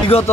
বিগত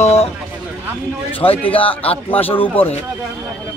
ছয় থেকে আট মাসের উপরে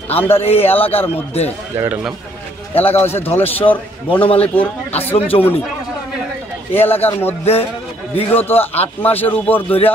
আমাদের এই এলাকার মধ্যে জায়গাটার নাম? এলাকা হচ্ছে ধলেশ্বর বনমালীপুর আশ্রম চৌমনি এই এলাকার মধ্যে বিগত আট মাসের উপর ধরিয়া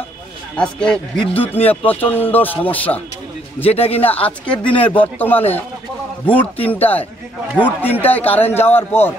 আজকে বিদ্যুৎ নিয়ে প্রচণ্ড সমস্যা। যেটা কিনা আজকের দিনের বর্তমানে ভোর তিনটায় ভোর তিনটায় কারেন্ট যাওয়ার পর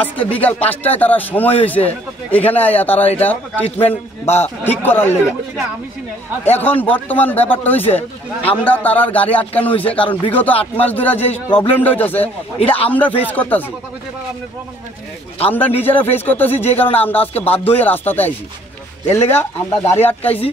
আজকে বিকাল পাঁচটায় তারা সময় হয়েছে এখানে আয়া তারা এটা ট্রিটমেন্ট বা ঠিক করার লেগে। এখন বর্তমান ব্যাপারটা হয়েছে আমরা তারার গাড়ি আটকানো হয়েছে কারণ বিগত আট মাস ধরে যে প্রবলেমটা হইতেছে, এটা আমরা ফেস করতেছি। আমরা নিজেরা ফেস করতেছি, যে কারণে আমরা আজকে বাধ্য হয়ে রাস্তাতে আইছি। এর লেগে আমরা গাড়ি আটকাইছি।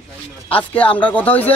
আজকে আমরা কথা হয়েছে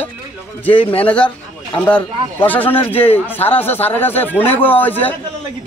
যে ম্যানেজার আমরা প্রশাসনের যে স্যার আছে, স্যারের কাছে ফোনে দেওয়া হয়েছে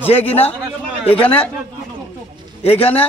যে কিনা। এখানে এখানে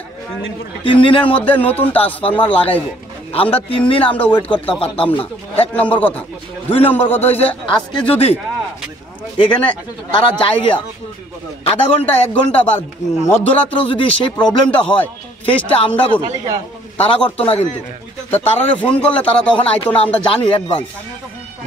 তিন দিনের মধ্যে নতুন ট্রান্সফরমার লাগাইব। আমরা তিন দিন আমরা ওয়েট করতে পারতাম না। এক নম্বর কথা। দুই নম্বর কথা হয়েছে আজকে যদি এখানে তারা যায় গিয়া আধা ঘণ্টা, এক ঘণ্টা বা মধ্যরাত্রেও যদি সেই প্রবলেমটা হয় ফেসটা আমরা করব তারা করতো না কিন্তু। তো তারারে ফোন করলে তারা তখন আইতো না, আমরা জানি অ্যাডভান্স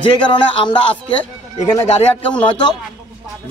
যে কারণে আমরা আজকে এখানে গাড়ি আটকাবো, নয়তো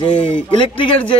যে ইলেকট্রিকের যে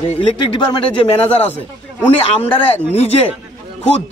যে ইলেকট্রিক ডিপার্টমেন্টের যে ম্যানেজার আছে, উনি আমরারে নিজে, খুদ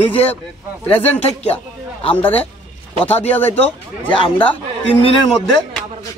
নিজে প্রেজেন্ট থাকিয়া আমরারে কথা দিয়া যাইতো যে আমরা তিন দিনের মধ্যে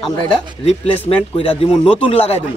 আমরা এটা রিপ্লেসমেন্ট কইরা দিব নতুন লাগাই দিব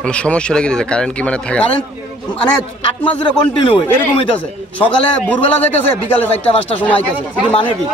মানে সমস্যাটা কি দিতে কারেন্ট কি মানে থাকে কারেন্ট মানে আট মাস ধরে কন্টিনিউ এরকম হইতাছে। সকালে ভোরবেলা যাইতেছে বিকালে চারটা পাঁচটার সময় আইতেছে। মানে কি?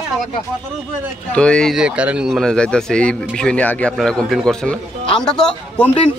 তো এই যে কারেন্ট মানে যাইতাছে এই বিষয় নিয়ে আগে আপনারা কমপ্লেন করছেন না? আমরা তো কমপ্লেন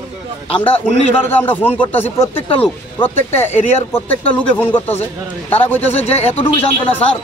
আমরা উনিশ বারোতে আমরা ফোন করতেছি প্রত্যেকটা লোক প্রত্যেকটা এরিয়ার প্রত্যেকটা লোকে ফোন করতেছে। তারা কইতেছে যে এতটুকু জানতো না স্যার।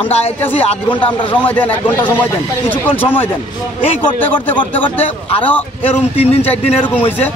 আমরা আইতেছি আধ ঘণ্টা আমরা সময় দেন এক ঘণ্টা সময় দেন কিছুক্ষণ সময় দেন। এই করতে করতে করতে করতে আরও এরকম তিন দিন চার দিন এরকম হয়েছে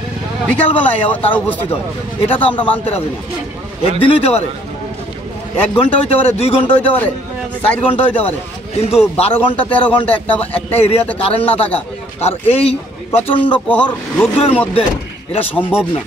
বিকালবেলায় তারা উপস্থিত হয়। এটা তো আমরা মানতে রাজি না। একদিন হইতে পারে, এক ঘণ্টা হইতে পারে, দুই ঘণ্টা হইতে পারে, চার ঘণ্টা হইতে পারে, কিন্তু বারো ঘণ্টা, তেরো ঘণ্টা একটা একটা এরিয়াতে কারেন্ট না থাকা, তার এই প্রচণ্ড প্রহর রৌদ্রের মধ্যে এটা সম্ভব না।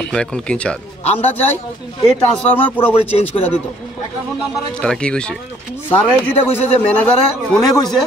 আপনারা এখন কি চান? আমরা চাই এই ট্রান্সফরমার পুরোপুরি চেঞ্জ করে দিত। তারা কি কইছে? স্যারের যেটা কইছে যে ম্যানেজারে ফোনে কইছে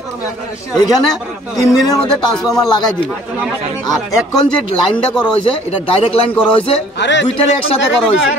এখানে তিন দিনের মধ্যে ট্রান্সফরমার লাগাই দিব। আর এখন যে লাইনটা করা হয়েছে এটা ডাইরেক্ট লাইন করা হয়েছে দুইটারে একসাথে করা হয়েছে।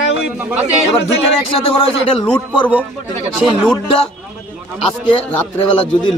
এবার দুইটারে একসাথে করা হয়েছে এটা লুট পড়ব সেই লুটটা আজকে রাত্রেবেলা যদি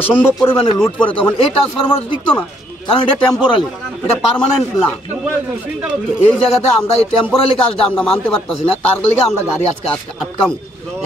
অসম্ভব পরিমাণে লুট পড়ে তখন এই ট্রান্সফরমার টিকতো না কারণ এটা টেম্পোরালি এটা পার্মানেন্ট না। এই জায়গাতে আমরা এই টেম্পোরারি কাজটা আমরা মানতে পারতাছি না, তার লিগে আমরা গাড়ি আজকে আজকে আটকাম।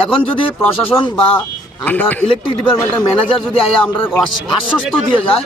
এখন যদি প্রশাসন বা আমরা ইলেকট্রিক ডিপার্টমেন্টের ম্যানেজার যদি আইয়া আমরা আশ্বস্ত দিয়ে যায়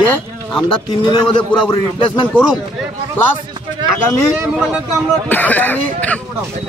যে আমরা তিন দিনের মধ্যে পুরোপুরি রিপ্লেসমেন্ট করুম প্লাস আগামী আগামী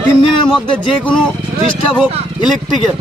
তিন দিনের মধ্যে যে কোনো ডিস্টার্ব হোক ইলেকট্রিকের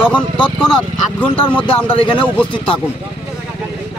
তখন তৎক্ষণাৎ আট ঘণ্টার মধ্যে আমরা এখানে উপস্থিত থাকুন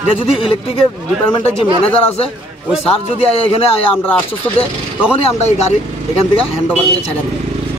এটা যদি ইলেকট্রিকের ডিপার্টমেন্টের যে ম্যানেজার আছে ওই স্যার যদি এখানে আমরা আশ্বস্ত দেয় তখনই আমরা এই গাড়ি এখান থেকে হ্যান্ড ওভার ছেড়ে দিই